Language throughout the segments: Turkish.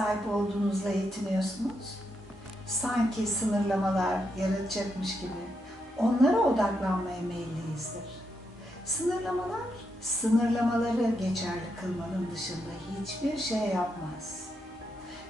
sahip olduğunuzla yetiniyorsunuz? Sanki sınırlamalar yaratacakmış gibi onlara odaklanmaya meyilliyizdir. Sınırlamalar, sınırlamaları geçerli kılmanın dışında hiçbir şey yapmaz.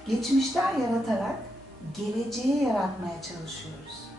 Geçmişten yaratarak geleceği yaratmaya çalışıyoruz.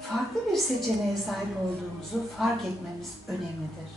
Farklı bir seçeneğe sahip olduğumuzu fark etmemiz önemlidir.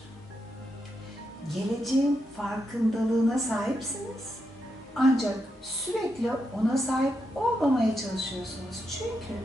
Geleceğin farkındalığına sahipsiniz. Ancak sürekli ona sahip olmamaya çalışıyorsunuz. Çünkü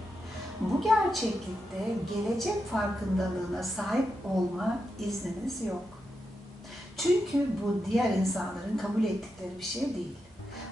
bu gerçeklikte gelecek farkındalığına sahip olma izniniz yok. Çünkü bu diğer insanların kabul ettikleri bir şey değil.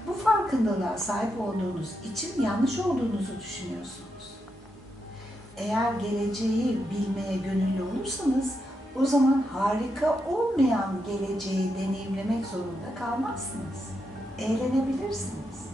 Bu farkındalığa sahip olduğunuz için yanlış olduğunuzu düşünüyorsunuz. Eğer geleceği bilmeye gönüllü olursanız o zaman harika olmayan geleceği deneyimlemek zorunda kalmazsınız. Eğlenebilirsiniz.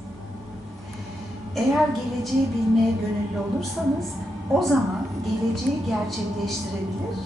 Eğer geleceği bilmeye gönüllü olursanız o zaman geleceği gerçekleştirebilir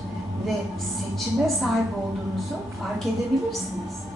ve seçime sahip olduğunuzu fark edebilirsiniz.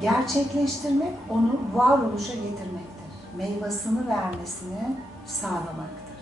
Gerçekleştirmek onu varoluşa getirmektir. Meyvasını vermesini sağlamaktır.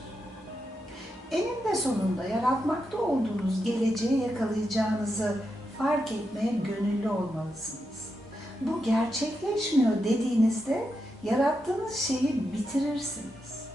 Eninde sonunda yaratmakta olduğunuz geleceği yakalayacağınızı fark etmeye gönüllü olmalısınız. Bu gerçekleşmiyor dediğinizde yarattığınız şeyi bitirirsiniz.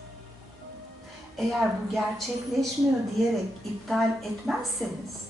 Eğer bu gerçekleşmiyor diyerek iptal etmezseniz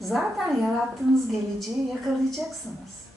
zaten yarattığınız geleceği yakalayacaksınız.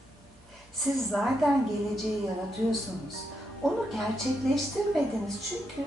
Siz zaten geleceği yaratıyorsunuz. Onu gerçekleştirmediniz çünkü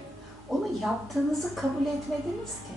onu yaptığınızı kabul etmediniz ki.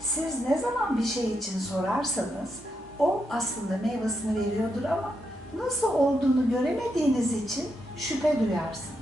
Siz ne zaman bir şey için sorarsanız o aslında meyvasını veriyordur ama nasıl olduğunu göremediğiniz için şüphe duyarsınız.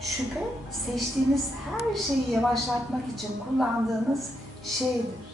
Şüphe seçtiğiniz her şeyi yavaşlatmak için kullandığınız şeydir.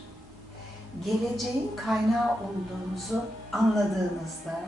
Geleceğin kaynağı olduğunuzu anladığınızda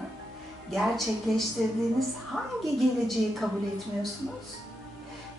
gerçekleştirdiğiniz hangi geleceği kabul etmiyorsunuz?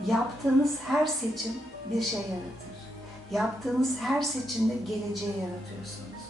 Yaptığınız her seçim bir şey yaratır. Yaptığınız her seçimde geleceği yaratıyorsunuz.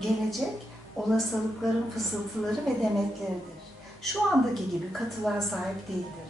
Gelecek olasılıkların fısıltıları ve demetleridir. Şu andaki gibi katılığa sahip değildir.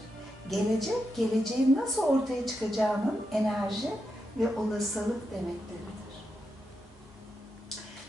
Gelecek, geleceğin nasıl ortaya çıkacağının enerji ve olasılık demekleridir.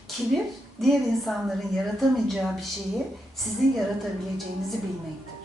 Kibir, diğer insanların yaratamayacağı bir şeyi sizin yaratabileceğinizi bilmektir.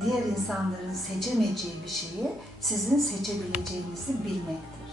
Diğer insanların seçemeyeceği bir şeyi sizin seçebileceğinizi bilmektir.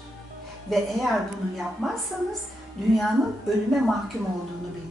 Ve eğer bunu yapmazsanız dünyanın ölüme mahkum olduğunu bilmektir.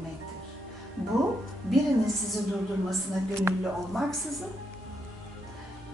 Bu birinin sizi durdurmasına gönüllü olmaksızın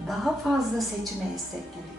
daha fazla seçime istekliliktir.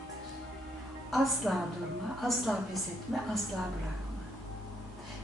Asla durma, asla pes etme, asla bırakma.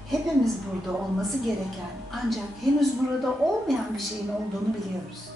Hepimiz burada olması gereken ancak henüz burada olmayan bir şeyin olduğunu biliyoruz.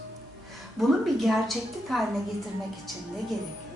Bunun bir gerçeklik haline getirmek için ne gerekir?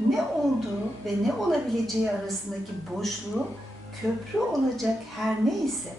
Ne olduğu ve ne olabileceği arasındaki boşluğu köprü olacak her ne ise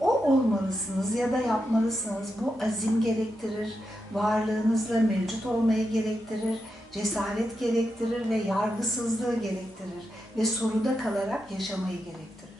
o olmalısınız ya da yapmalısınız. Bu azim gerektirir, varlığınızla mevcut olmayı gerektirir, cesaret gerektirir ve yargısızlığı gerektirir ve soruda kalarak yaşamayı gerektirir.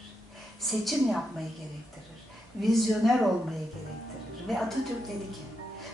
Seçim yapmayı gerektirir, vizyoner olmayı gerektirir ve Atatürk dedi ki,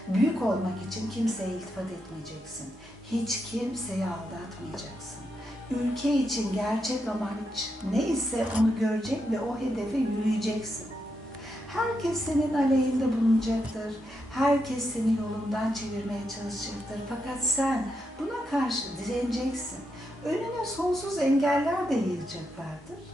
büyük olmak için kimseye iltifat etmeyeceksin, hiç kimseyi aldatmayacaksın. Ülke için gerçek amaç neyse onu görecek ve o hedefe yürüyeceksin. Herkes senin aleyhinde bulunacaktır. Herkes seni yolundan çevirmeye çalışacaktır. Fakat sen buna karşı direneceksin. Önüne sonsuz engeller de yığacaklardır.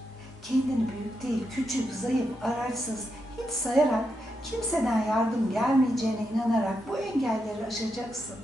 Kendini büyük değil, küçük, zayıf, araçsız, hiç sayarak, kimseden yardım gelmeyeceğine inanarak bu engelleri aşacaksın.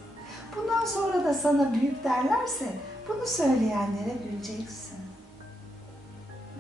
Bundan sonra da sana büyük derlerse bunu söyleyenlere güleceksin.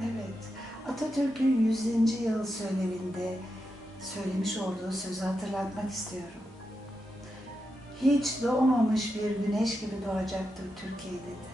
Evet, Atatürk'ün 100. yıl söylevinde söylemiş olduğu sözü hatırlatmak istiyorum. Hiç doğmamış bir güneş gibi doğacaktır Türkiye dedi.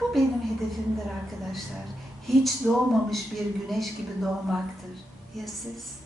Bu benim hedefimdir arkadaşlar. Hiç doğmamış bir güneş gibi doğmaktır. Ya siz?